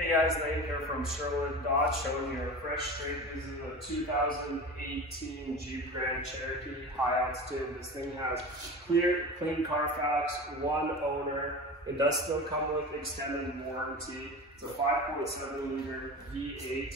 Hey guys, Nate here from Sherwood Dodge, showing you a fresh straight. This is a 2018 Jeep Grand Cherokee high altitude. This thing has clear, clean Carfax, one owner. It does still come with extended warranty. It's a 5.7 liter V8.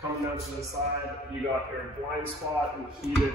Coming down to the side, you got your blind spot and heated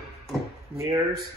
mirrors.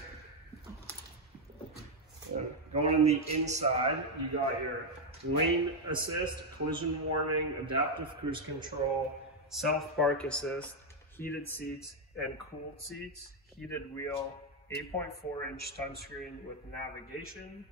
Going on the inside, you got your lane assist, collision warning, adaptive cruise control, self park assist, heated seats and cooled seats, heated wheel, 8.4 inch touchscreen with navigation.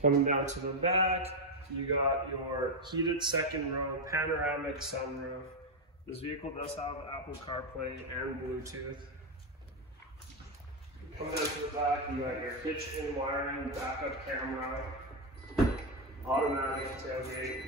Coming down to the back, you got your heated second row panoramic sunroof. This vehicle does have Apple CarPlay and Bluetooth. The back, you got your kitchen wiring, backup camera, automatic tailgate.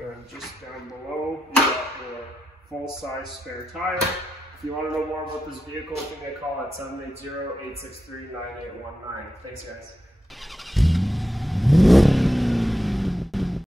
And just down below, you got your full-size spare tire. If you want to know more about this vehicle, give me a call at 780-863-9819. Thanks, guys.